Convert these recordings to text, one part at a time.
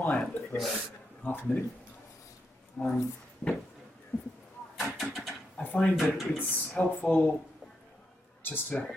quiet for half a minute. Um, I find that it's helpful just to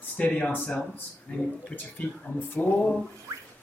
steady ourselves. Maybe put your feet on the floor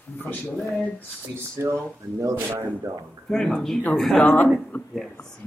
and cross your legs. Be still and know that I am dog. Very much. Oh, God. Yes.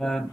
Um,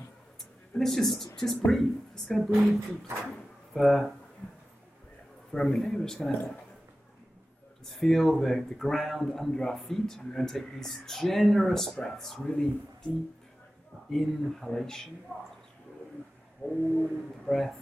but let's just just breathe. Just going to breathe deeply for for a minute. We're just going to just feel the, the ground under our feet. We're going to take these generous breaths, really deep inhalation. Hold the breath.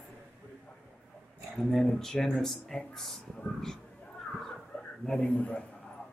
And then a generous exhalation. Letting the breath out.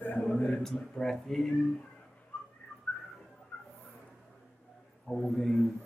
And another deep breath in. Holding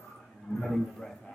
and letting the breath out.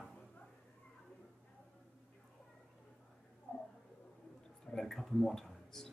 About a couple more times.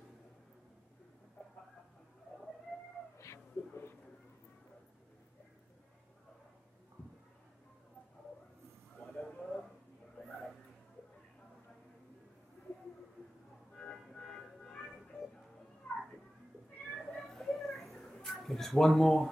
Okay, just one more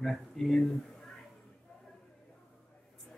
breath in,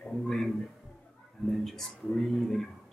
holding, and then just breathing out.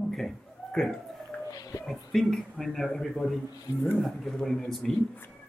Okay, great. I think I know everybody in the room, I think everybody knows me,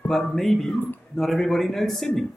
but maybe not everybody knows Sydney.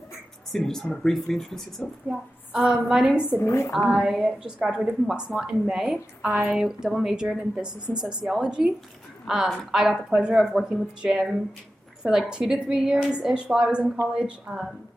Sydney, just want to briefly introduce yourself? Yeah. Um, my name is Sydney. I just graduated from Westmont in May. I double majored in business and sociology. Um, I got the pleasure of working with Jim for like two to three years ish while I was in college um,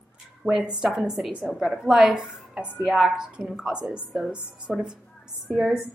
with stuff in the city. So, Bread of Life, SB Act, Kingdom Causes, those sort of spheres.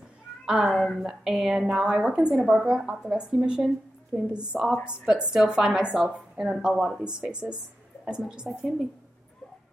Um, and now I work in Santa Barbara at the rescue mission doing business ops, but still find myself in a, lot of these spaces as much as I can be.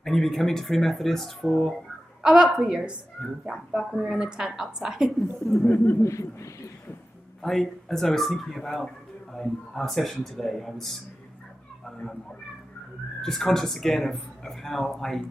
And you've been coming to Free Methodist for About three years. Mhm. Yeah, back when we were in the tent outside. I, as I was thinking about um, our session today, I was um, just conscious again of, of how I,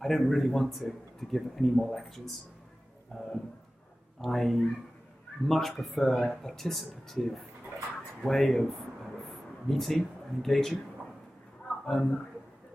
I don't really want to, to give any more lectures. Um, I much prefer a participative way of, of meeting and engaging. Um,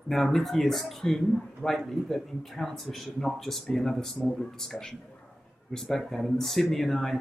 now, Nikki is keen, rightly, that encounter should not just be another small group discussion. Respect that. And Sydney and I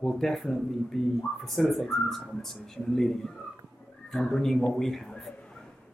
will definitely be facilitating this conversation and leading it and bringing what we have.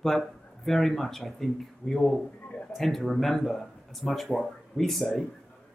But very much, I think we all tend to remember as much what we say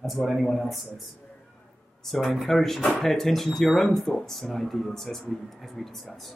as what anyone else says. So I encourage you to pay attention to your own thoughts and ideas as we, as we discuss.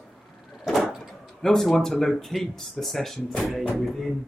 I also want to locate the session today within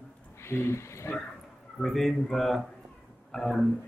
the, within the, um,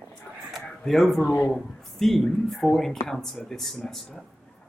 the overall theme for Encounter this semester,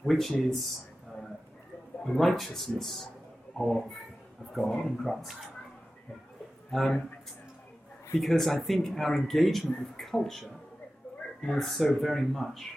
which is uh, the righteousness of, of God in Christ. Um, because I think our engagement with culture is so very much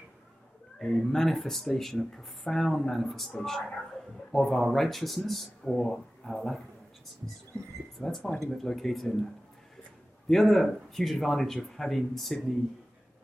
a manifestation, a profound manifestation of our righteousness or our lack of righteousness. So that's why I think it's located in that. The other huge advantage of having Sydney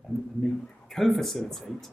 and, and me co facilitate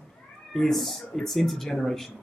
is it's intergenerational.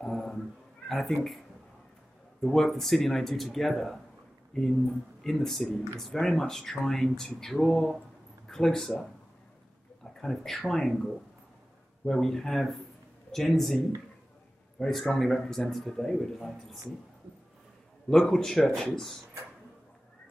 Um, and I think the work that Sydney and I do together in, in the city is very much trying to draw closer kind of triangle where we have Gen Z, very strongly represented today, we're delighted to see, local churches,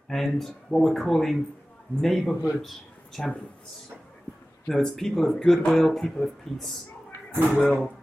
and what we're calling neighborhood champions. In other words, people of goodwill, people of peace, who will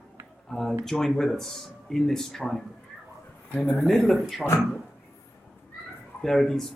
uh, join with us in this triangle. And in the middle of the triangle, there are these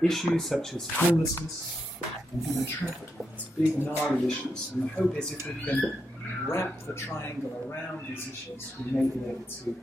issues such as homelessness and human trafficking, these big, gnarly issues. And the hope is if we can wrap the triangle around these issues, we may be able to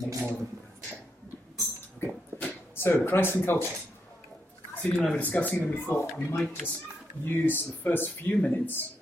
make more of an impact. Okay, so Christ and culture. Sydney and I were discussing, we thought we might just use the first few minutes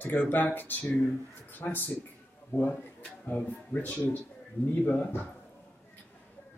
to go back to the classic work of Richard Niebuhr.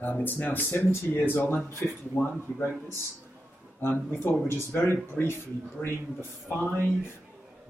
Um, it's now 70 years old, 1951, he wrote this. Um, we thought we would just very briefly bring the five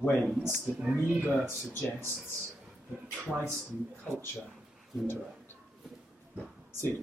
ways that Niebuhr suggests that Christ and culture interact. See.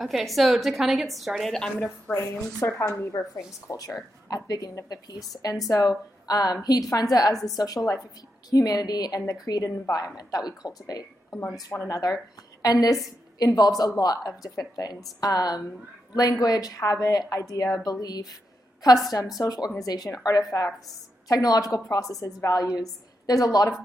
Okay, so to kind of get started, I'm going to frame sort of how Niebuhr frames culture at the beginning of the piece. And so um, he defines it as the social life of humanity and the created environment that we cultivate amongst one another. And this involves a lot of different things um, language, habit, idea, belief, custom, social organization, artifacts, technological processes, values. There's a lot of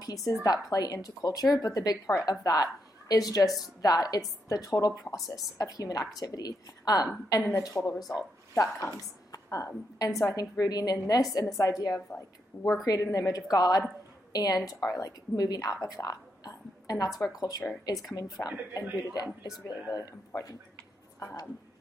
pieces that play into culture, but the big part of that is just that it's the total process of human activity um, and then the total result that comes. Um, and so I think rooting in this and this idea of like we're created in the image of God and are like moving out of that. Um, and that's where culture is coming from and rooted in is really, really important.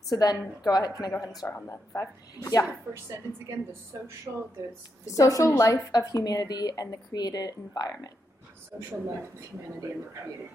So then go ahead. Can I go ahead and start on the five? Yeah. The first sentence again. The social. The, the social definition. life of humanity and the created environment. Social life of humanity and the created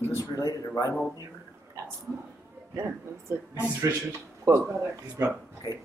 is this related to Reinhold Niebuhr? Yes. Yeah. This is Richard. Quote. Brother. His brother. Okay.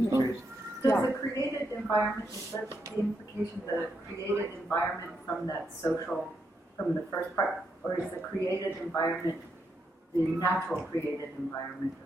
Mm-hmm. Does Yeah. the created environment, is that the implication, the created environment from that social, from the first part? Or is the created environment the natural created environment that,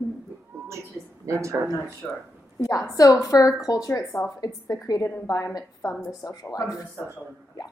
which is, I'm, I'm not sure, Yeah. So for culture itself, it's the created environment from the social life. from the social. environment. Yeah.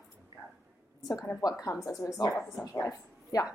So kind of what comes as a result of the social yes. life. Yeah.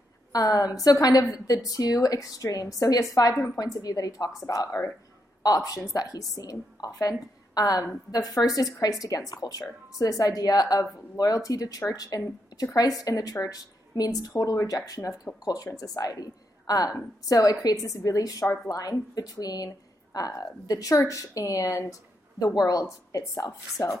Um, so kind of the two extremes. So he has five different points of view that he talks about, or options that he's seen often. Um, the first is Christ against culture. So this idea of loyalty to church and to Christ and the church means total rejection of culture and society. Um, so it creates this really sharp line between uh, the church and the world itself. So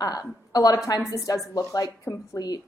um, a lot of times this does look like complete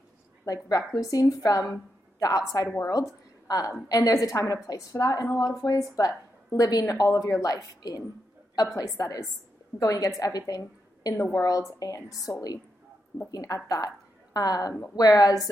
like reclusing from the outside world. Um, and there's a time and a place for that in a lot of ways, but living all of your life in a place that is going against everything in the world and solely looking at that. Um, whereas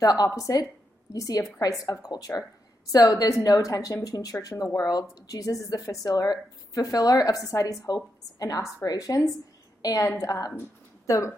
the opposite you see of Christ of culture. So there's no tension between church and the world. Jesus is the fulfiller, fulfiller of society's hopes and aspirations. And um, the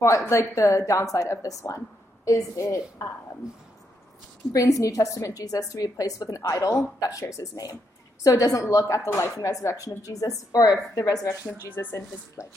like the downside of this one is it um, brings New Testament Jesus to be replaced with an idol that shares his name. So it doesn't look at the life and resurrection of Jesus or the resurrection of Jesus and his like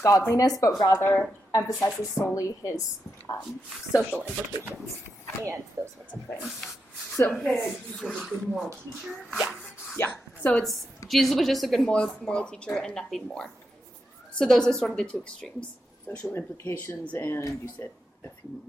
godliness, but rather emphasizes solely his um, social implications and those sorts of things. So Okay, Jesus was a good moral teacher. yeah, so it's Jesus was just a good moral, moral teacher and nothing more. So those are sort of the two extremes. social implications and you said a few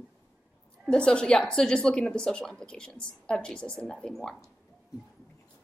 The social, yeah. So just looking at the social implications of Jesus and nothing more.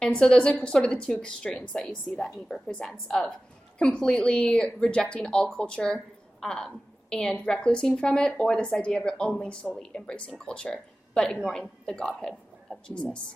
And so those are sort of the two extremes that you see that Niebuhr presents of completely rejecting all culture um, and reclusing from it, or this idea of only solely embracing culture but ignoring the Godhead of Jesus.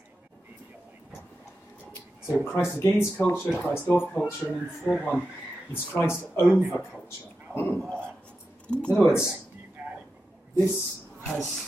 So Christ against culture, Christ of culture, and then the third one is Christ over culture. Hmm. In other words, this has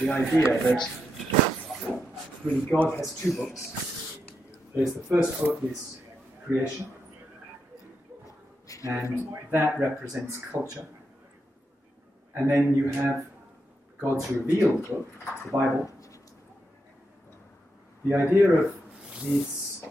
the idea that really God has two books. There's the first book is creation, and that represents culture. And then you have God's revealed book, the Bible. The idea of this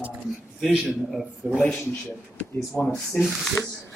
um, vision of the relationship is one of synthesis.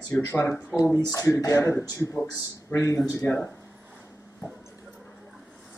So you're trying to pull these two together, the two books, bringing them together.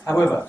However,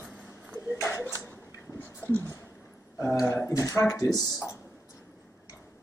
uh, in practice,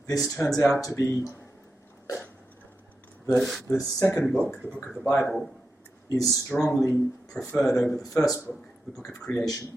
this turns out to be that the second book, the book of the Bible, is strongly preferred over the first book, the book of creation.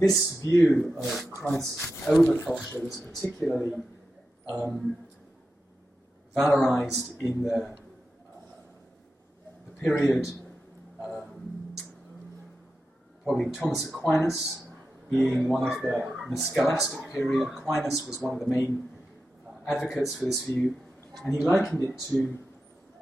This view of Christ's over culture was particularly um, valorized in the, uh, the period, um, probably Thomas Aquinas being one of the, the scholastic period. Aquinas was one of the main uh, advocates for this view, and he likened it to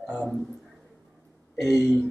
um, a,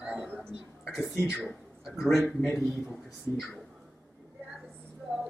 uh, a cathedral, a great medieval cathedral.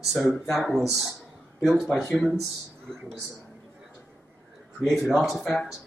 so that was built by humans, it was a created artifact,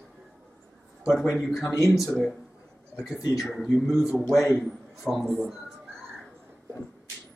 but when you come into the, the cathedral, you move away from the world.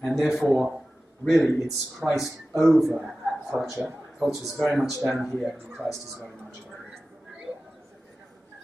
And therefore, really, it's Christ over culture. Culture is very much down here, and Christ is very much over here.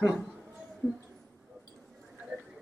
Hmm.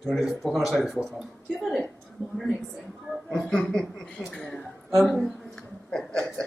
Do you want to, what can I say the fourth one? Do you have a modern example? Um,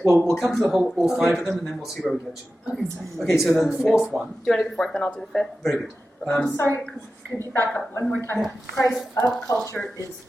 well, we'll come to the whole, all five of them, and then we'll see where we get to. Okay, sorry. Okay, so then the fourth one, Do you want to do the fourth, then I'll do the fifth? very good. I'm Um, sorry, could, could you back up one more time? Christ of culture is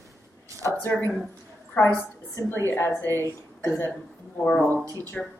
observing Christ simply as a as a moral teacher.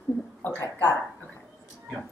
Okay, got it. Okay. Yeah.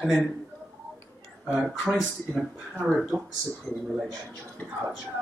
And then uh, Christ in a paradoxical relationship with culture.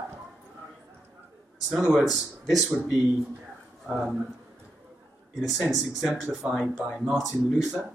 So, in other words, this would be, um, in a sense, exemplified by Martin Luther.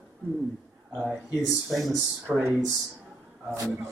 Uh, his famous phrase um,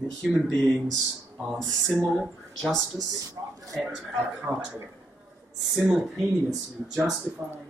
that human beings are simul justus et peccator, simultaneously justified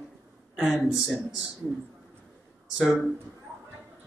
and sinners. So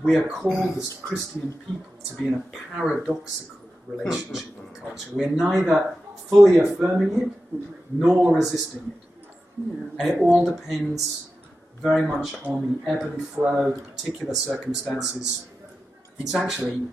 we are called as Christian people to be in a paradoxical relationship with culture. We're neither fully affirming it nor resisting it. And it all depends very much on the ebb and flow, the particular circumstances. It's actually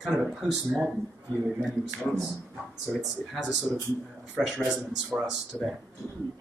kind of a postmodern view in many respects. So it's, it has a sort of uh, fresh resonance for us today. And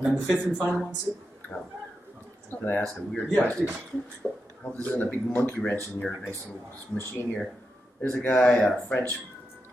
then the fifth and final one, Sid? I was going to ask a weird Yeah, question. please. I hope this isn't a big monkey wrench in your nice little machine here. There's a guy, a French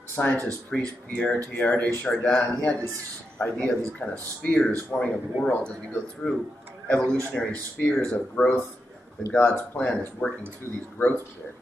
scientist, priest Pierre Teilhard de Chardin. He had this idea of these kind of spheres forming a world as we go through evolutionary spheres of growth. And God's plan is working through these growth spheres.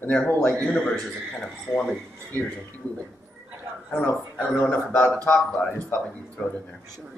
And their whole like universes are kind of forming spheres and keep moving. I don't know. If, I don't know enough about it to talk about it. I just thought maybe you'd throw it in there. Sure.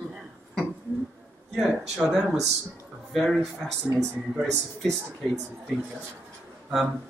yeah, Chardin was a very fascinating, very sophisticated thinker. Um,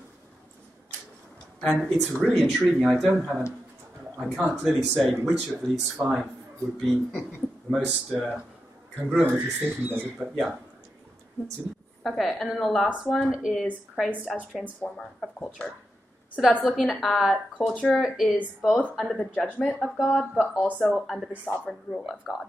and it's really intriguing. I don't have a, I can't clearly say which of these five would be the most uh, congruent with his thinking, does it? But yeah. Okay, and then the last one is Christ as transformer of culture. So that's looking at culture is both under the judgment of God, but also under the sovereign rule of God.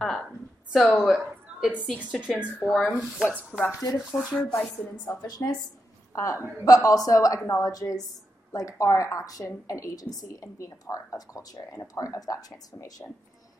Um, so it seeks to transform what's corrupted of culture by sin and selfishness, um, but also acknowledges like our action and agency and being a part of culture and a part of that transformation.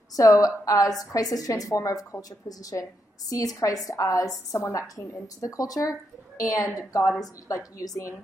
So as Christ's transformer of culture position sees Christ as someone that came into the culture, and God is like using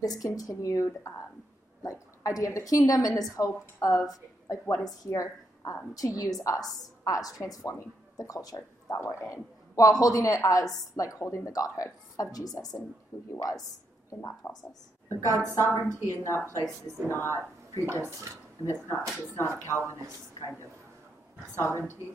this continued um, like idea of the kingdom and this hope of like what is here um, to use us as transforming the culture that we're in, while holding it as like holding the godhood of Jesus and who He was in that process. But God's sovereignty in that place is not predestined, and it's not it's not Calvinist kind of sovereignty.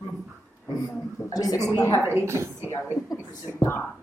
I mean, if we have agency, I would presume not.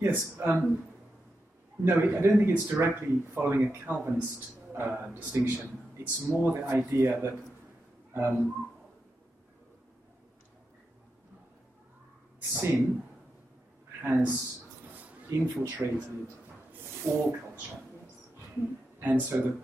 Yes. Um, no, I don't think it's directly following a Calvinist uh, distinction. It's more the idea that um, sin has infiltrated all culture. And so the,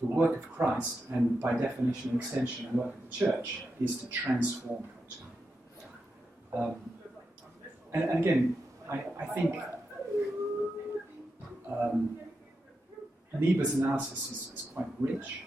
the work of Christ, and by definition, extension, the work of the church, is to transform culture. Um, and, and again, I, I think um, Niebuhr's analysis is, is quite rich.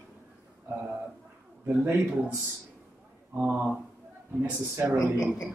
Uh, the labels are necessarily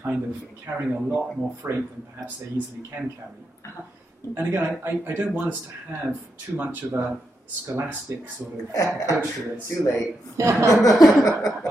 kind of carrying a lot more freight than perhaps they easily can carry. And again, I, I, don't want us to have too much of a scholastic sort of approach to this. Too late.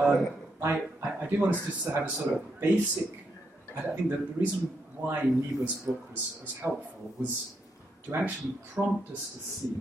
Um, I, I, do want us just to have a sort of basic. I I think that the reason why Niebuhr's book was, was helpful was to actually prompt us to see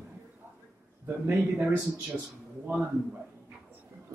that maybe there isn't just one way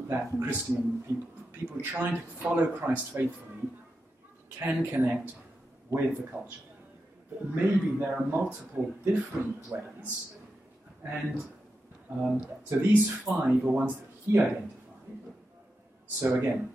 that Christian people, people trying to follow Christ faithfully, can connect with the culture. But maybe there are multiple different ways. And um, so these five are ones that he identified. So again,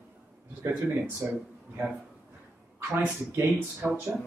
Just go through them again. So we have Christ against culture,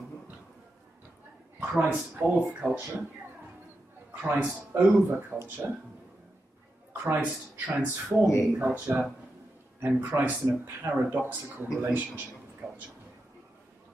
Christ of culture, Christ over culture, Christ transforming culture, and Christ in a paradoxical relationship with culture.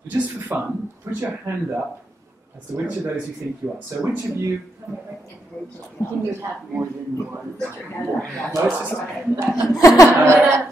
So just for fun, put your hand up as to which of those you think you are. So which of you Can you have more than one? No, it's just- uh,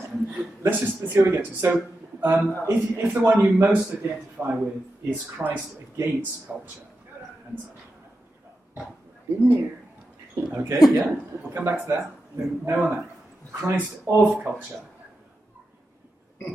let's just let's see what we get to. So, um, if, if the one you most identify with is Christ against culture, hands up. Been there. okay, yeah, we'll come back to that. No, no on that. Christ of culture.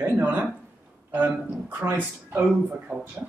Okay, no on that. Um, Christ over culture.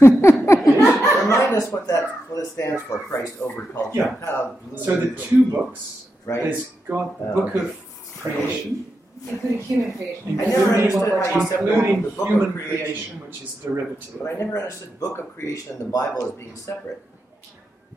Remind us what that what it stands for. Christ over culture. Yeah. How So the two books. right. There's God, the Oh, book of creation, Including human creation. I never understood how you separate including the book of human creation. creation, which is derivative. But I never understood book of creation and the Bible as being separate.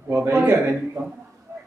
Well, there you go. Then you've gone.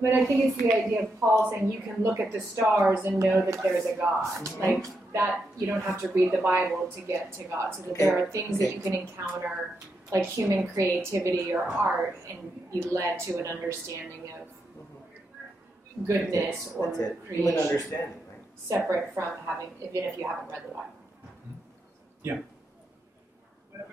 But I think it's the idea of Paul saying you can look at the stars and know that there's a God. Mhm. Like that, you don't have to read the Bible to get to God. So that there are things Okay. that you can encounter, like human creativity or art, and be led to an understanding of goodness or That's it. Human creation, understanding, right? separate from having, even if you haven't read the Bible.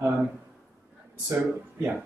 Um, so yeah,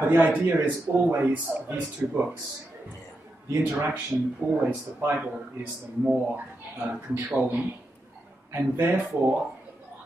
but the idea is always these two books. The interaction always the Bible is the more uh, controlling, and therefore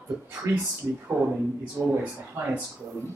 the priestly calling is always the highest calling,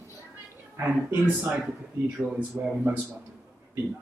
and inside the cathedral is where we most want to be.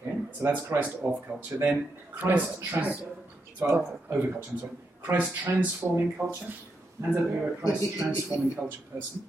Okay, so that's Christ of culture. Then Christ trans. So, over culture, I'm sorry. Christ transforming culture. Hands up if you're a Christ transforming culture person.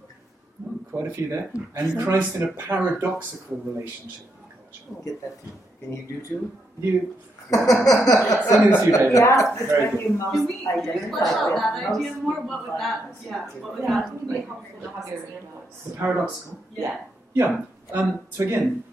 Oh, quite a few there. And Christ in a paradoxical relationship with culture. Get that. Can you do two? You. Send it to you later. Yeah, Very it's when you most Can we identify flesh out with that most idea more? What would that, yeah, what would that think look it'd be helpful to have examples. The paradoxical. Yeah. Yeah. Um, so again,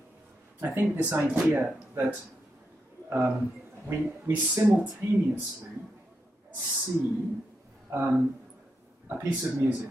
I think this idea that um, we, we simultaneously see um, a piece of music,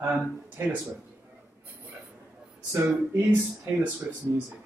um, Taylor Swift. So is Taylor Swift's music a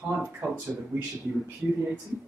part of culture that we should be repudiating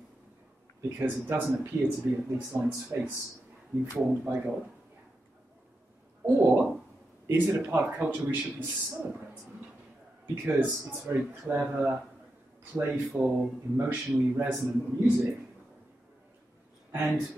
because it doesn't appear to be, at least on its face, informed by God? Or is it a part of culture we should be celebrating because it's very clever, playful, emotionally resonant music? And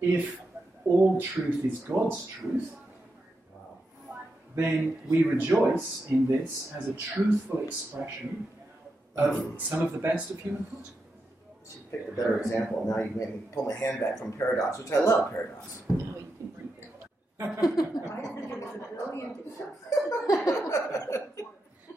if all truth is God's truth, then we rejoice in this as a truthful expression of some of the best of human culture. Should pick a better example. Now you made me pull my hand back from paradox, which I love paradox. No, you can keep it. I think it was a brilliant.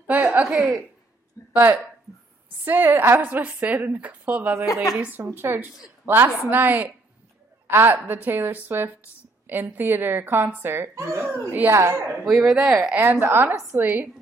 But okay, but Sid, I was with Sid and a couple of other ladies from church last night at the Taylor Swift in theater concert. Yeah, we were there, and honestly,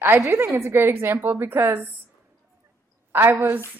I do think it's a great example because I was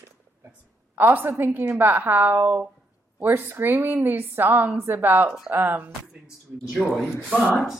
also thinking about how we're screaming these songs about um, things to enjoy, but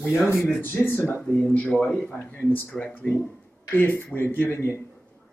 we only legitimately enjoy, if I'm hearing this correctly, if we're giving it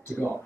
to God.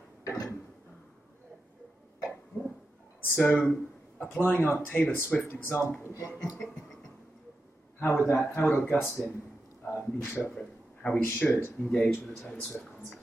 So, applying our Taylor Swift example, how would that? How would Augustine um, interpret how we should engage with a Taylor Swift concert?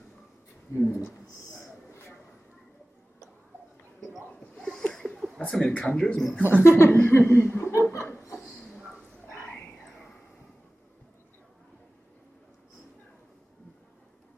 That's gonna be a conjure.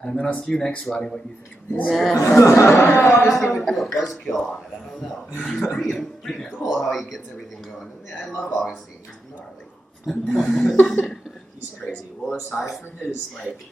And I'm going to ask you next, Riley, what you think. on this. I just think we do a buzzkill on it. I don't know. It's pretty, pretty cool how he gets everything going. I, mean, I love Augustine. He's gnarly. He's crazy. Well, aside from his like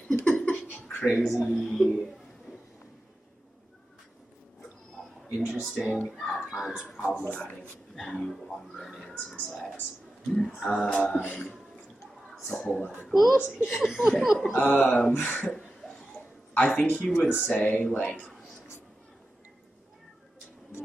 crazy, interesting, at times problematic view on romance and sex, um, it's a whole other conversation. um, I think he would say like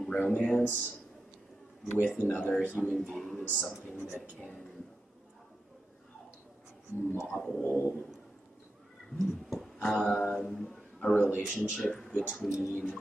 romance with another human being is something that can model um, a relationship between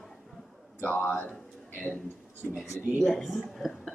God and humanity. Yes.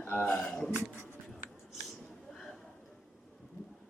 Um,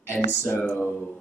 and so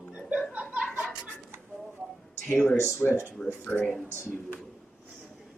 Taylor Swift referring to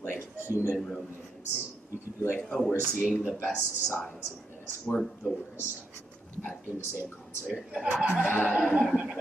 like human romance, you could be like, oh, we're seeing the best sides of this, or the worst, at, in the same concert. Um,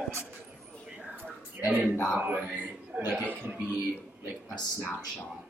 and in that way, like it could be like a snapshot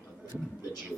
the joy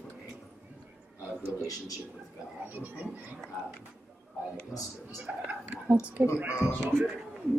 of relationship with God. Um, I guess there's. That's good.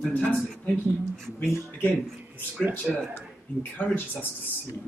Fantastic, thank you. I mean, again, the scripture encourages us to see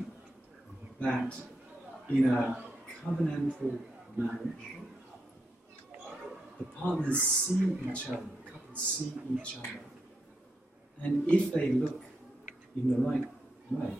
that in a covenantal marriage, the partners see each other, the couples see each other, and if they look in the right way,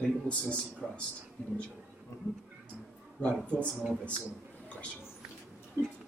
they also see Christ in each other. Right, thoughts on all this or questions?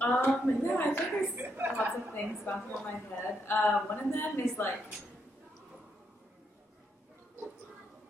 Um, yeah, I think there's lots of things bouncing on my head. Uh, one of them is like,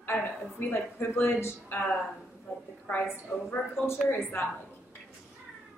I don't know, if we like privilege um, like the Christ over culture, is that like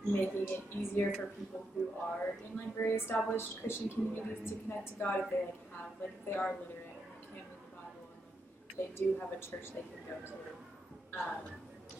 making it easier for people who are in like very established Christian communities to connect to God if they like have like if they are literate and can read the Bible and like they do have a church they can go to? Um,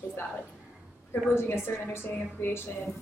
is that like privileging a certain understanding of creation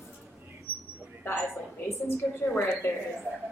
that is like based in scripture where there is like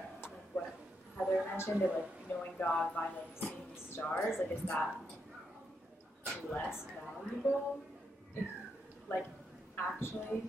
what Heather mentioned of like knowing God by like seeing the stars, like is that less valuable if like actually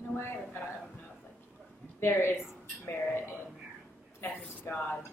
in a way? Like I don't, I don't know if like there is merit in connecting to God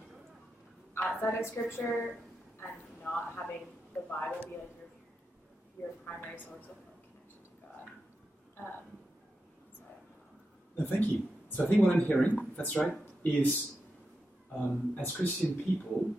outside of scripture and not having the Bible be like your your primary source of like, connection to God. Um, so I don't know. No, thank you. So I think what I'm hearing, if that's right, is um, as Christian people,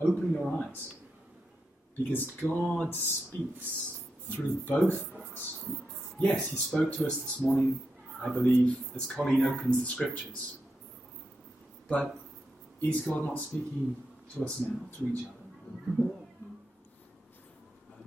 open your eyes. Because God speaks through both books. Yes, He spoke to us this morning, I believe, as Colleen opens the scriptures. But is God not speaking to us now to each other?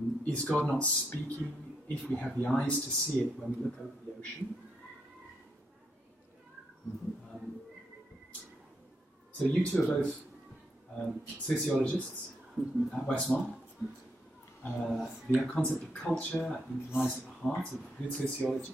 Um, is God not speaking if we have the eyes to see it when we look over the ocean? Um, so you two are both um, sociologists at Westmont. Uh, the concept of culture, I think, lies at the heart of good sociology.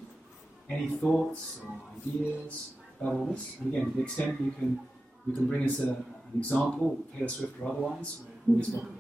Any thoughts or ideas about all this? And again, to the extent you can, you can bring us a, an example, Taylor Swift or otherwise, we're always welcome.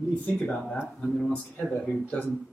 Really think about that. I'm going to ask Heather, who doesn't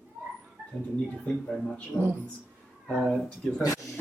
tend to need to think very much about things, uh, to give her.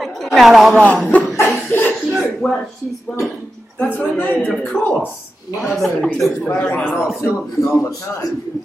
I came out all wrong. She's well, she's well. That's what I meant, of course. What other He's interpretation? firing on all cylinders all the time.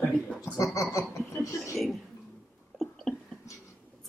Thank you. Giselle.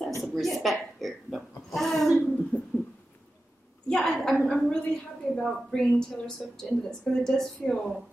Let's have some respect here. No. Um, yeah, I, I'm, I'm really happy about bringing Taylor Swift into this because it does feel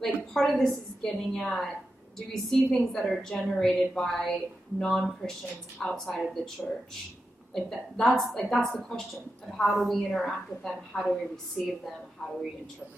like part of this is getting at do we see things that are generated by non-Christians outside of the church? Like that, that's like that's the question of how do we interact with them? How do we receive them? How do we interpret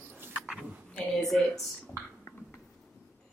them? And is it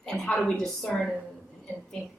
and how do we discern and, and think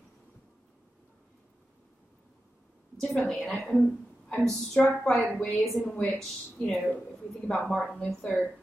differently? And I, I'm I'm struck by the ways in which, you know, if we think about Martin Luther,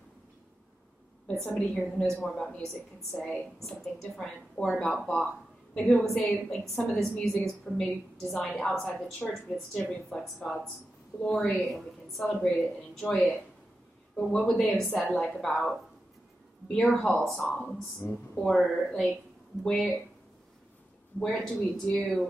but somebody here who knows more about music could say something different, or about Bach. Like people would say, like some of this music is maybe designed outside the church, but it still reflects God's glory, and we can celebrate it and enjoy it. But what would they have said, like about beer hall songs, mm-hmm. or like where where do we do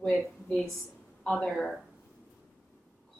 with these other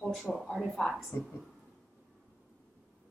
cultural artifacts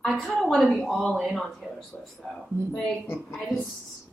I kind of want to be all in on Taylor Swift though. Mhm. Like I just,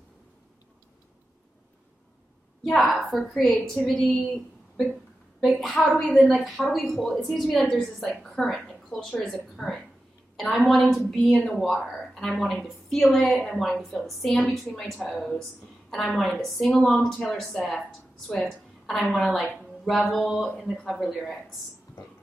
yeah, for creativity. But but how do we then like how do we hold? It seems to me like there's this like current. Like culture is a current, and I'm wanting to be in the water, and I'm wanting to feel it, and I'm wanting to feel the sand between my toes, and I'm wanting to sing along to Taylor Swift, Swift, and I want to like revel in the clever lyrics.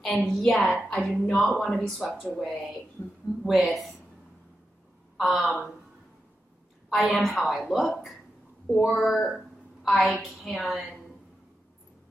And yet, I do not want to be swept away with um, I am how I look, or I can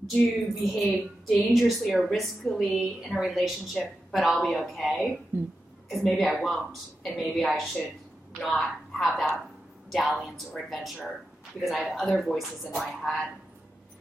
do behave dangerously or riskily in a relationship, but I'll be okay. Hmm. Because maybe I won't, and maybe I should not have that dalliance or adventure because I have other voices in my head.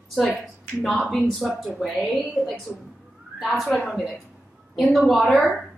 So like not being swept away, like so that's what I want to be like. In the water,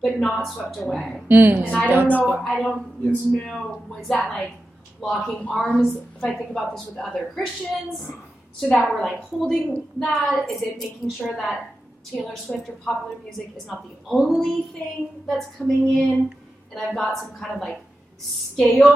but not swept away. Mm, And I don't know. good. I don't Yes. know. Was that like locking arms? If I think about this with other Christians, so that we're like holding that. Is it making sure that Taylor Swift or popular music is not the only thing that's coming in, and I've got some kind of like scale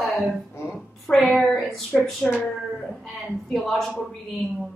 of Mhm. prayer and scripture and theological reading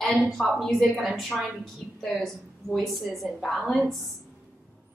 and pop music, and I'm trying to keep those voices in balance.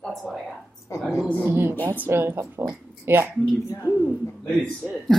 That's what I got. Mhm, that's really helpful. Yeah. Thank you. Ladies.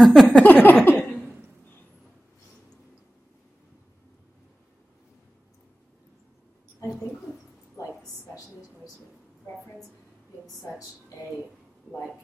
I think with like especially the Taylor Swift reference being such a like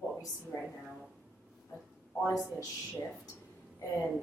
what we see right now, a, honestly a shift in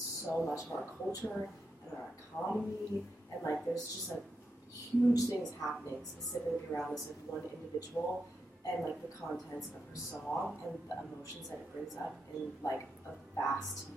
so much of our culture and our economy, and like there's just like huge things happening specifically around this like one individual and like the contents of her song and the emotions that it brings up in like a vast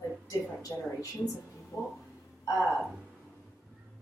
like different generations of people. Um,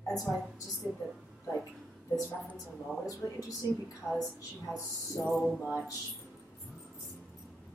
and so I just think that like this reference alone is really interesting because she has so much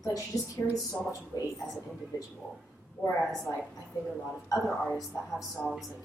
like she just carries so much weight as an individual. Whereas like I think a lot of other artists that have songs like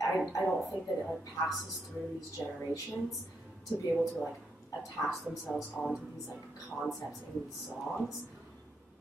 I, I don't think that it like passes through these generations to be able to like attach themselves onto these like concepts in these songs.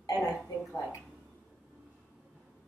And I think like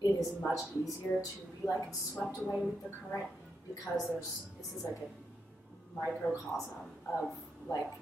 it is much easier to be like swept away with the current because there's this is like a microcosm of like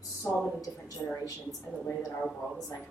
so many different generations and the way that our world is like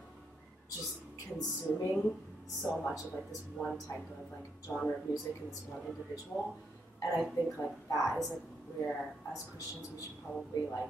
just consuming so much of like this one type of like genre of music and this one individual and i think like that is like where as christians we should probably like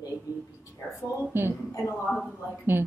maybe be careful Hmm. and a lot of the like Hmm.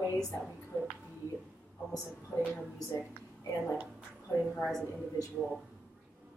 ways that we could be almost like putting her music and like putting her as an individual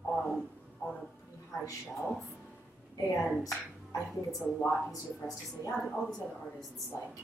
on on a pretty high shelf. And I think it's a lot easier for us to say, yeah, all these other artists, like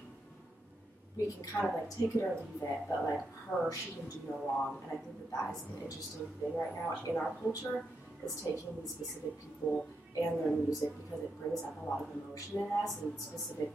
we can kind of like take it or leave it, but like her, she can do no wrong. And I think that that is an interesting thing right now in our culture is taking these specific people and their music because it brings up a lot of emotion in us and specific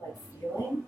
like feeling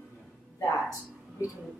that we can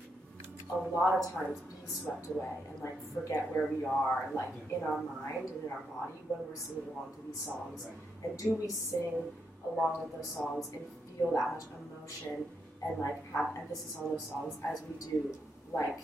a lot of times be swept away and like forget where we are like in our mind and in our body when we're singing along to these songs. And do we sing along with those songs and feel that much emotion and like have emphasis on those songs as we do like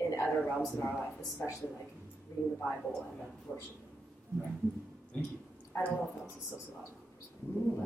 in other realms in our life especially like reading the bible and like worship Thank you. i don't know if that was a sociological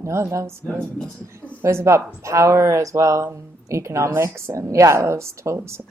No, that was good. fantastic. It was about power as well and economics and yeah, that was totally so.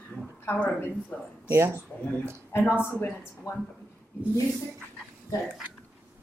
Power of influence. Yeah. Yeah, yeah. And also when it's one music that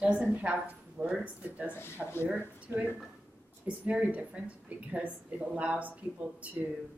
doesn't have words, that doesn't have lyric to it, is very different because it allows people to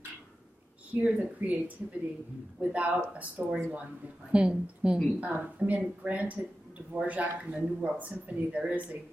hear the creativity without a storyline behind Hmm. it. Hmm. Um, I mean, granted, Dvorak and the New World Symphony, there is a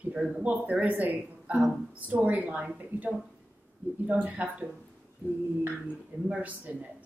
Peter and the Wolf, there is a um, storyline, but you don't you, you don't have to be immersed in it.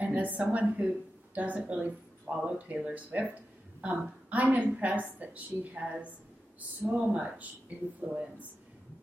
And as someone who doesn't really follow Taylor Swift, um, I'm impressed that she has so much influence.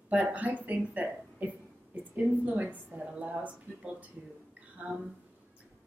But I think that if it's influence that allows people to come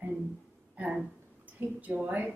and and take joy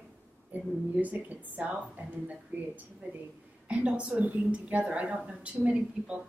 in the music itself and in the creativity and also in being together. I don't know too many people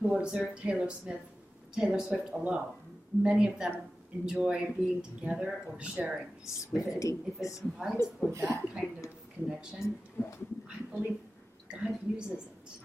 who observe Taylor Smith, Taylor Swift alone. Many of them enjoy being together or sharing. If it, if it provides for that kind of connection, I believe God uses it.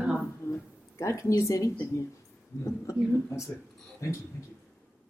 Um, God can use anything. Yeah. Mm. Absolutely. Thank you. Thank you.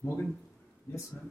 Morgan? Yes, ma'am?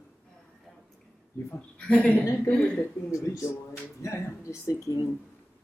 You're fine. Can I go with the theme of Please. joy? Yeah, yeah. I'm just thinking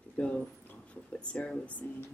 to go off of what Sarah was saying.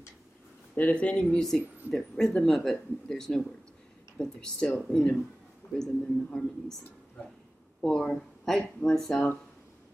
That if any music, the rhythm of it, there's no words, but there's still, you know, rhythm and the harmonies. Right. Or I myself,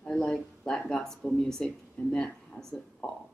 I like black gospel music, and that has it all.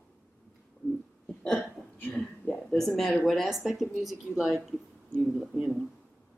Yeah, it doesn't matter what aspect of music you like. If you you know,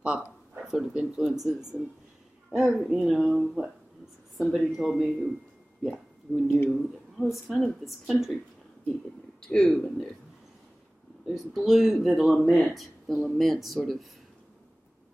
pop sort of influences and every, you know what somebody told me who yeah who knew that well it's kind of this country beat in there too, and there's there's blue the lament the lament sort of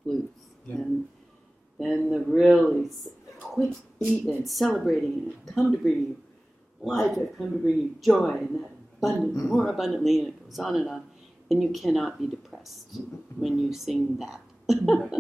blues Yeah. and then the really quick beat and celebrating and I've come to bring you life I've come to bring you joy and that abundant mm-hmm. more abundantly and it goes on and on and you cannot be depressed mm-hmm. when you sing that Right.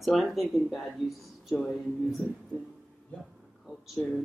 so I'm thinking God uses joy in music mm-hmm. and Yeah. culture.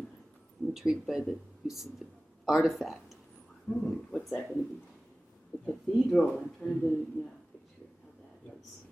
I'm intrigued by the use of the artifact. Hmm. What's that going to be? The cathedral. I'm trying to yeah, picture how that Yeah. is.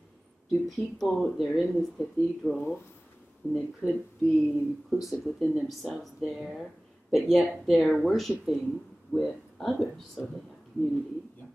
Do people, they're in this cathedral and they could be reclusive within themselves there, but yet they're worshiping with others, so they have community. Yeah.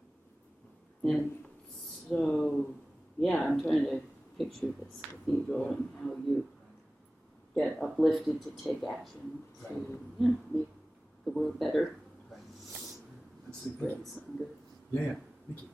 And so, yeah, I'm trying to picture this cathedral and how you get uplifted to take action to yeah, make the world better, Right. Absolutely. Thank build good. Yeah, yeah. Thank you.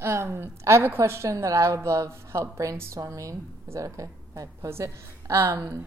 Um, I have a question that I would love help brainstorming. Is that okay? if I pose it. Um,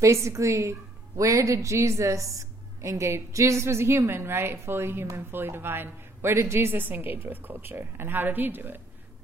basically, where did Jesus engage? Jesus was a human, right? Fully human, fully divine. Where did Jesus engage with culture, and how did he do it?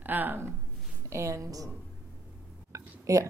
Um, and yeah,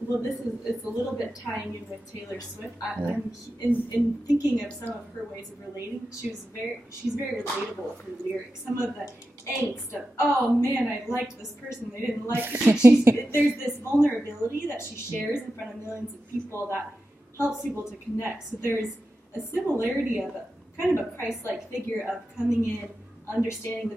well, this is it's a little bit tying in with Taylor Swift. I, I'm in, in thinking of some of her ways of relating. She was very she's very relatable with her lyrics. Some of the angst of oh man, I liked this person, they didn't like. She, she's, there's this vulnerability that she shares in front of millions of people that helps people to connect. So there's a similarity of a, kind of a Christ-like figure of coming in, understanding the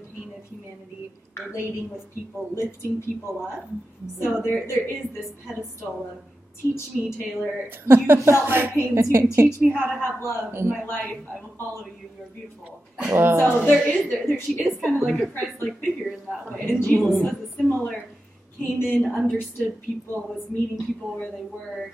pain of humanity, relating with people, lifting people up. Mm-hmm. So there, there is this pedestal of teach me, Taylor. You felt my pain too. Teach me how to have love in my life. I will follow you. You're beautiful. And so there is there, there she is kind of like a Christ-like figure in that way. And Jesus mm-hmm. was a similar. Came in, understood people, was meeting people where they were,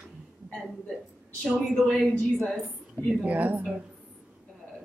and show me the way, Jesus. You know. Yeah. So, uh,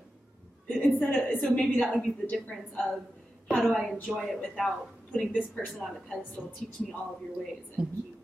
instead of so maybe that would be the difference of how do I enjoy it without putting this person on a pedestal? Teach me all of your ways and keep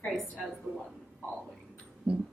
Christ as the one following.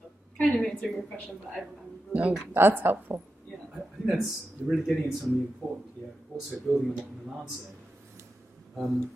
So, kind of answering your question, but I'm, I'm really no, that's helpful. yeah. I, I think that's you're really getting at something important here. Also, building on what Milan said, um,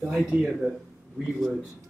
the idea that we would put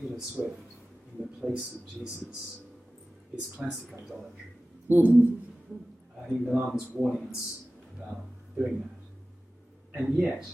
Taylor Swift in the place of Jesus is classic idolatry. Mm-hmm. I think Milan was warning us about doing that, and yet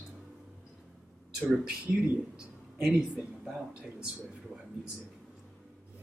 to repudiate anything about Taylor Swift or her music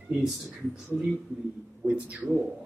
is to completely withdraw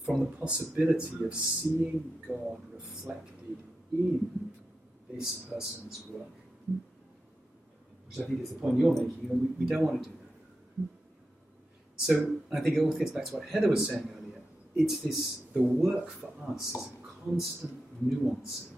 from the possibility of seeing God reflected in this person's work. Which I think is the point you're making. We, we don't want to do that. So I think it all gets back to what Heather was saying earlier. It's this the work for us is a constant nuancing.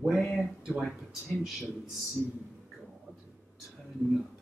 Where do I potentially see God turning up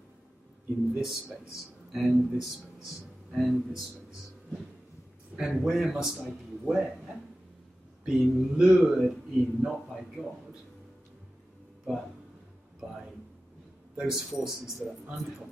in this space and this space and this space? And where must I beware being lured in not by God, but by those forces that are unhelpful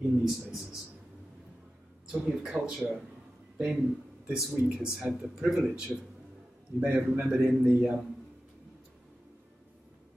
in these spaces? Talking of culture, Ben this week has had the privilege of, you may have remembered in the, um,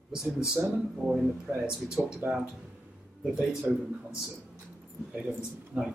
was it in the sermon or in the prayers, we talked about the Beethoven concert May 9th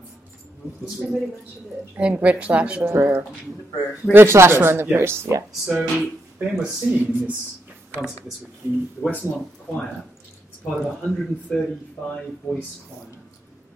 this week. Somebody mentioned it. I think Rich Lashua. Prayer. The prayer. Rich Lashua in the Yeah. verse. Yeah. So Ben was singing in this concert this week. He, the Westmont Choir is part of a 135 voice choir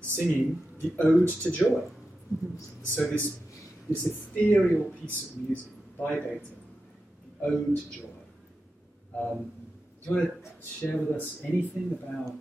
singing the Ode to Joy. So this this ethereal piece of music by Beethoven, the Ode to Joy. Um, do you want to share with us anything about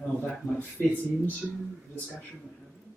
how that might fit into the discussion we're having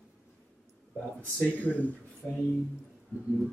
about the sacred and profane? Mm-hmm.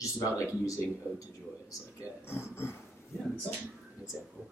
Just about like using Ode to Joy as like a, Yeah, exactly. an example.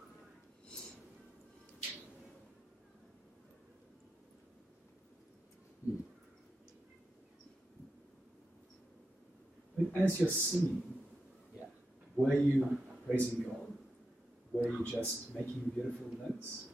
Hmm. But As you're singing, Yeah. were you praising God? Were you just making beautiful notes?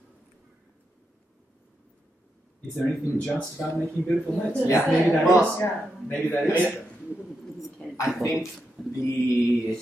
Is there anything just about making beautiful notes? Yeah. Maybe that Well, is. Yeah. Maybe that is. Yeah. I think the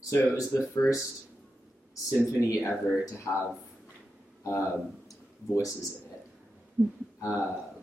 so it was the first symphony ever to have um, voices in it, um,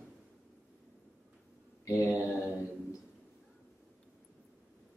and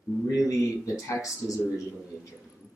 really the text is originally in German,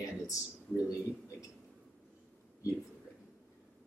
and it's really like beautifully written,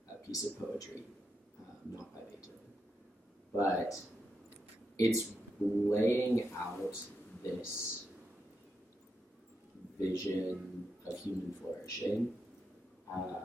a piece of poetry, um, not by Beethoven, but it's laying out this vision of human flourishing uh,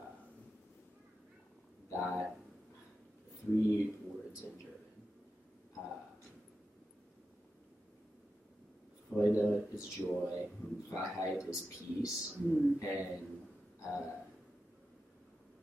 that three words in German. Uh, Freude is joy, Freiheit is peace, Mm. and uh,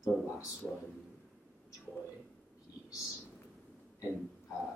the last one, joy, peace, and uh,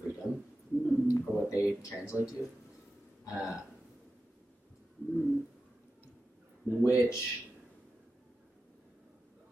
freedom, Mm. or what they translate to, uh, Mm. which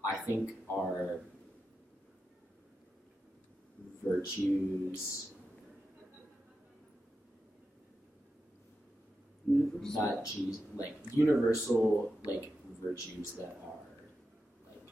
I think are virtues Universal. that Jesus, like universal, like virtues that are like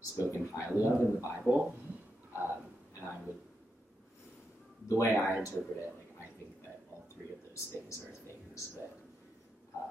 spoken highly of in the Bible, um, and I would, the way I interpret it, like I think that all three of those things are things that um,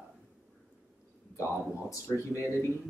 God wants for humanity.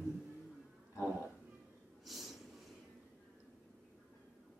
Um,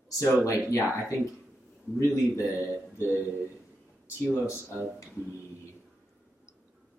so, like, yeah, I think really the the telos of the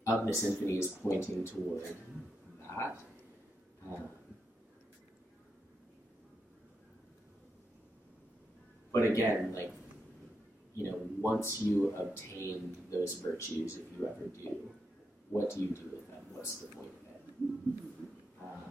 of the symphony is pointing toward that. Um, but again, like you know, once you obtain those virtues, if you ever do, what do you do with them? What's the point of it? Um,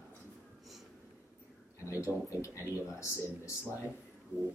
and I don't think any of us in this life will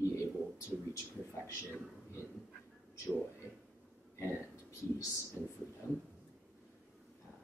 be able to reach perfection in joy and peace and freedom. Um,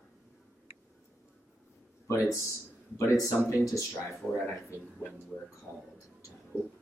but it's but it's something to strive for, and I think when we're called to hope,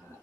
uh,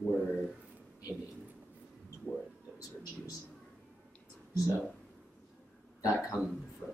we're aiming toward those virtues. So that comes from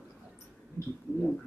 God.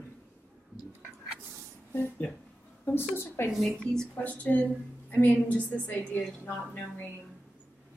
Yeah. yeah. I'm still struck by Nikki's question. I mean, just this idea of not knowing,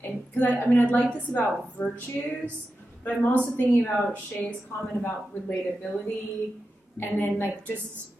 and because I, I mean, I'd like this about virtues, but I'm also thinking about Shay's comment about relatability, and then like just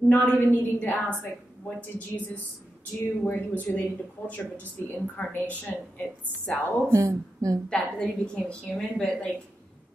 not even needing to ask like, what did Jesus do where he was relating to culture, but just the incarnation itself Mm, mm. that that he became human, but like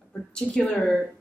a particular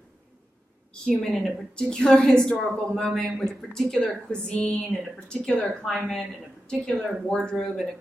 human in a particular historical moment with a particular cuisine and a particular climate and a particular wardrobe and a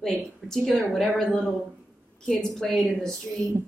like particular whatever the little kids played in the street,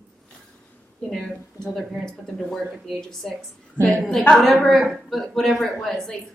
you know, until their parents put them to work at the age of six. But like whatever whatever it was, like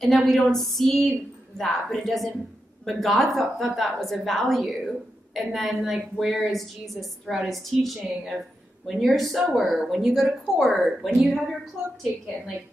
and that we don't see that, but it doesn't but God thought, thought that was a value. And then like where is Jesus throughout his teaching of when you're a sower, when you go to court, when you have your cloak taken, like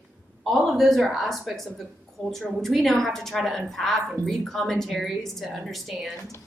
all of those are aspects of the cultural, which we now have to try to unpack and read commentaries to understand.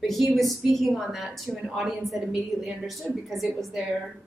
But he was speaking on that to an audience that immediately understood because it was their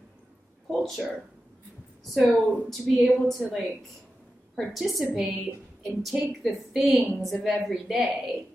culture. So to be able to like participate and take the things of every day,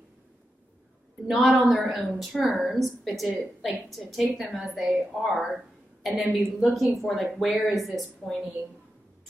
not on their own terms, but to like to take them as they are, and then be looking for like where is this pointing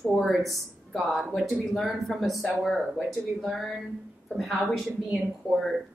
towards God? What do we learn from a sower? What do we learn from how we should be in court?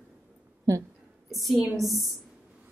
Hmm. It seems,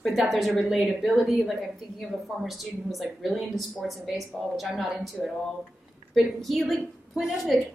but that there's a relatability. Like I'm thinking of a former student who was like really into sports and baseball, which I'm not into at all. But he like pointed out like,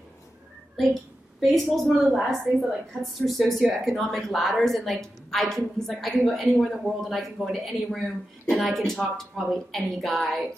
like baseball's one of the last things that like cuts through socioeconomic ladders, and like I can. He's like I can go anywhere in the world, and I can go into any room, and I can talk to probably any guy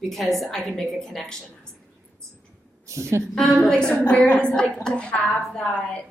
because I can make a connection. I was like, um, like so where does like to have that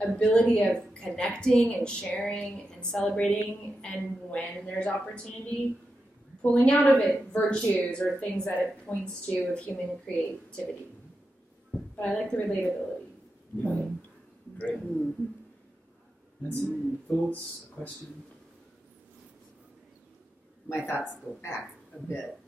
ability of connecting and sharing and celebrating and when there's opportunity pulling out of it virtues or things that it points to of human creativity but i like the relatability Yeah. Great. Mm. Nancy, thoughts, a question? my thoughts go back a bit.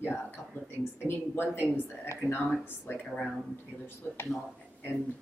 Yeah, a couple of things. I mean, one thing was the economics, like around Taylor Swift and all, and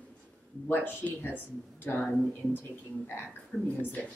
what she has done in taking back her music,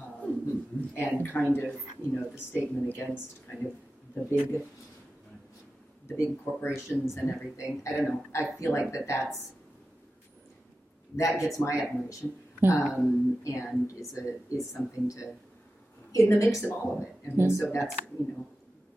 um, and kind of, you know, the statement against kind of the big, the big corporations and everything. I don't know. I feel like that that's that gets my admiration, Hmm. um, and is a is something to in the mix of all of it. And Hmm. so that's, you know,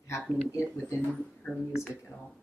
happening it within her music and all.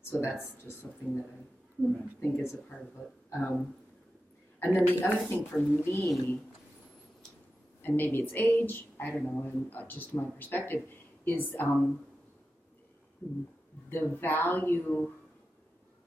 So that's just something that I Right. think is a part of it. Um, and then the other thing for me, and maybe it's age, I don't know, and uh, just my perspective, is um, the value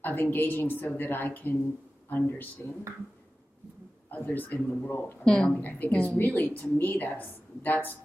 of engaging so that I can understand others in the world around me. I think is Hmm. really, to me, that's that's.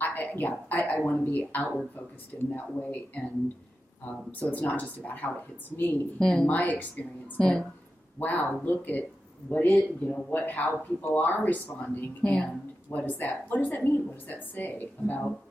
I, I- yeah, I, I want to be outward focused in that way, and um, so it's not just about how it hits me and Hmm. my experience, but wow, look at what it, you know, what how people are responding, Hmm. and what does that what does that mean? What does that say about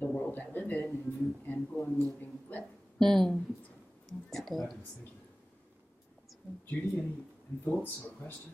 the world I live in and, and who I'm living with? Hmm. That's good. Fabulous, thank. Judy, any, any thoughts or a question?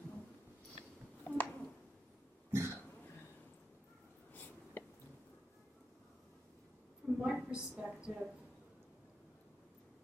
From my perspective,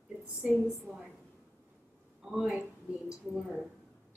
it seems like I need to learn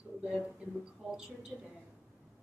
to live in the culture today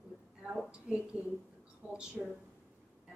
without taking the culture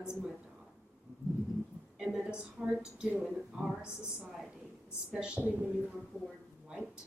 as my God. And that is hard to do in our society, especially when you are born white,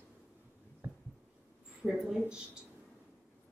privileged,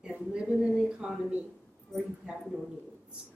and live in an economy where you have no needs.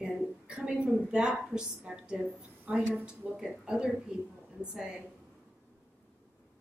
And coming from that perspective, I have to look at other people and say,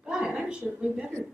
God, I'm certainly better than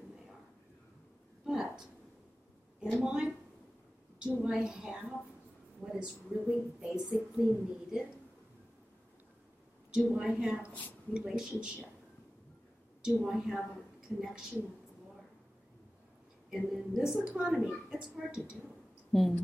they are. But am I? Do I have what is really basically needed? Do I have relationship? Do I have a connection with the Lord? And in this economy, it's hard to do. Hmm.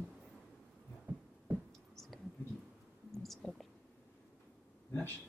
Thank you. That's good. Nash?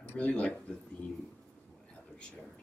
I really like the theme of what Heather shared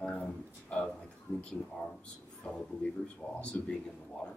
um, of like linking arms with fellow believers while also being in the water.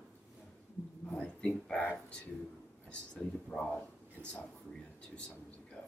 I think back to I studied abroad in South Korea two summers ago.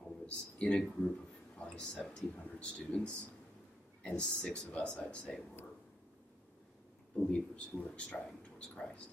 I was in a group of probably 1,700 students, and six of us, I'd say, were believers who were striving towards Christ.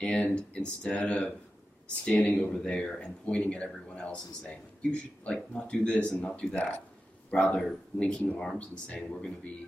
And instead of standing over there and pointing at everyone else and saying, you should like not do this and not do that, rather linking arms and saying, we're going to be,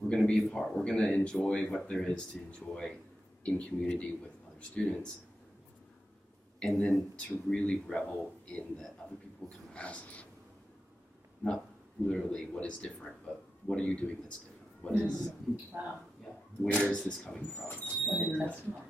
we're going to be part. We're going to enjoy what there is to enjoy in community with other students, and then to really revel in that other people can ask, not literally what is different, but what are you doing that's different? What is, Wow. yeah, where is this coming from?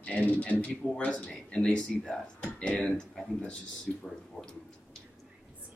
And and people resonate and they see that and i think that's just super important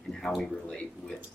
in how we relate with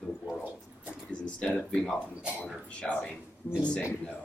the world Because instead of being off in the corner shouting and Mm. saying no,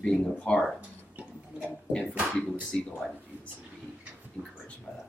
being a part, and for people to see the light of Jesus and be encouraged by that.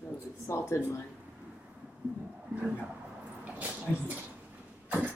So it's salt and light. Thank you.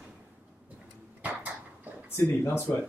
Sydney, last word.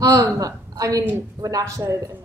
Um, I mean, what Nash said and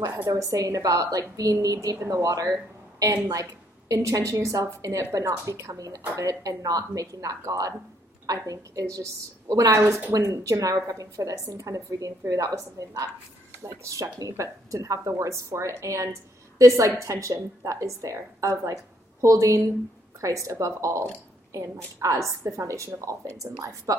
what Heather was saying about like being knee deep in the water and like entrenching yourself in it, but not becoming of it and not making that God. I think is just when I was when Jim and I were prepping for this and kind of reading through. That was something that like struck me, but didn't have the words for it. And this like tension that is there of like holding Christ above all and like as the foundation of all things in life, but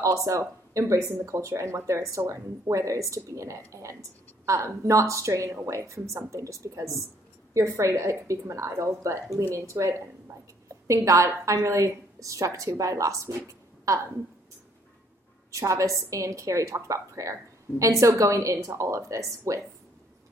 also embracing the culture and what there is to learn, where there is to be in it, and um, not straying away from something just because you're afraid it could become an idol, but lean into it and like I think that I'm really struck too by last week. Um, Travis and Carrie talked about prayer, and so going into all of this with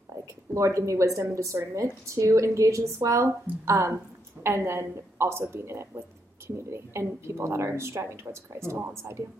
like Lord, give me wisdom and discernment to engage this well, um, and then also being in it with community and people that are striving towards Christ alongside you.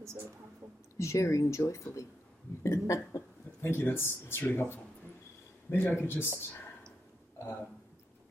It's really powerful. Sharing joyfully. Thank you. That's that's really helpful. Maybe I could just um,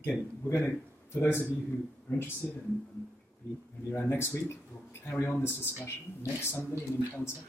again, we're going to for those of you who are interested and, and be- maybe around next week, we'll carry on this discussion next Sunday in Encounter.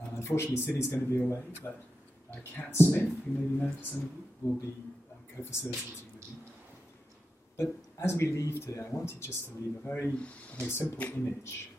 Uh, unfortunately, Sydney's going to be away, but uh, Kat Smith, who may be known to some of you, will be uh, co-facilitating with me. But as we leave today, I wanted just to leave a very, very simple image.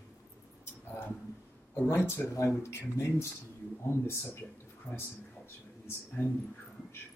Um, a writer that I would commend to you on this subject of Christ and culture is Andy Crouch.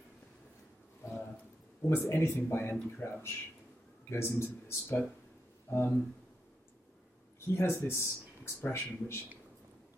Uh, almost anything by Andy Crouch goes into this, but um, he has this expression which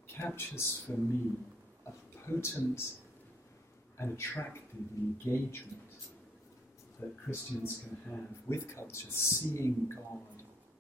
captures for me a potent and attractive engagement that Christians can have with culture, seeing God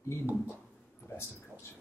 in the best of culture.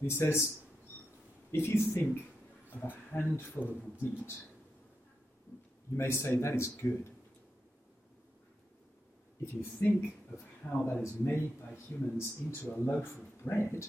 And he says, if you think of a handful of wheat, you may say that is good. If you think of how that is made by humans into a loaf of bread,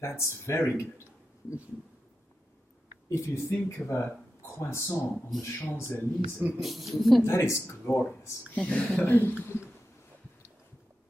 that's very good. If you think of a croissant on the Champs Elysees, that is glorious.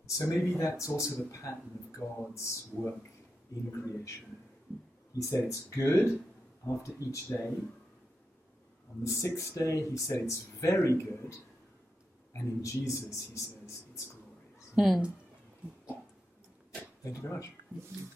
so maybe that's also the pattern of God's work in creation. He said it's good after each day. On the sixth day, he said it's very good. And in Jesus, he says it's glorious. Hmm. Thank you very much.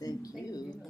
Thank you.